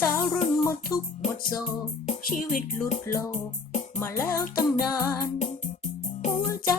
สาวรุ่นหมดทุกหมดโศกชีวิตหลุดโลก มาแล้วตั้งนาน หัวใจ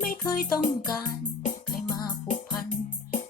ไม่เคยต้องการ ใครมาผูกพัน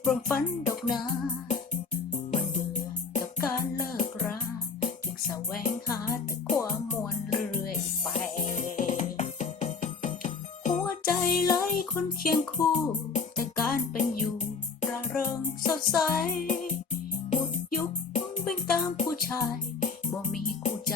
รวมฝันดอกนา มันเบื่อกับการเลิกราจึงแสวงหาแต่ความมวลเรื่อยไป หัวใจไร้คนเคียงคู่ แต่การเป็นอยู่ระเริงสดใส ผู้ชายบ่มีคู่ใจ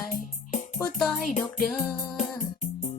บ่ตายดอกเด้อ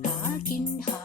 หากินหา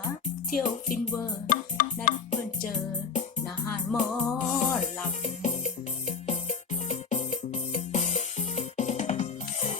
เที่ยวฟินเวอร์นัดเพื่อนเจอหนาหารหมอลำ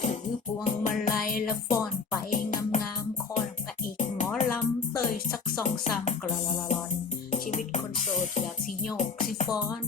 ถือพวงมาลัยและฟ้อนไปงามงามๆคอนพระเอกหมอลำเตยสักสองสามกละละละลอนชีวิตคนโสดอยากสิโยกสิฟ้อน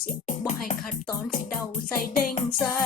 เสียบ่ให้ขัดตอนสิเดาใส่เด้งใส่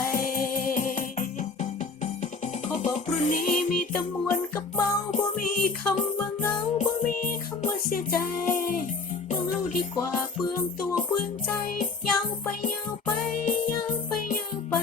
ขอบอกรุ่นนี้มีแต่มวนกับเมาบ่มีคำว่าเงาบ่มีคำว่าเสียใจเปลืองเล่าดีกว่าเปลืองตัวเปลืองใจยาวไปยาวไปยาวไปยาวไป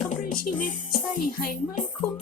กำไรชีวิตใส่ให้มันคุ้ม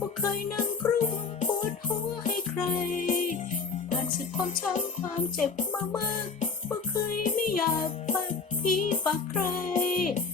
บ่เคยนั่งกลุ้มปวดหัวให้ใครผ่านสึกความช้ำความเจ็บมามากบ่เคยไม่อยากฝากพี่ฝากใคร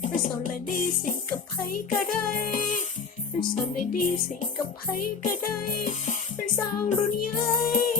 เป็นโสดเลยดีสิกับไผก็ได้ เป็นโสดเลยดีสิกับไผก็ได้ เป็นสาวรุ่นใหญ่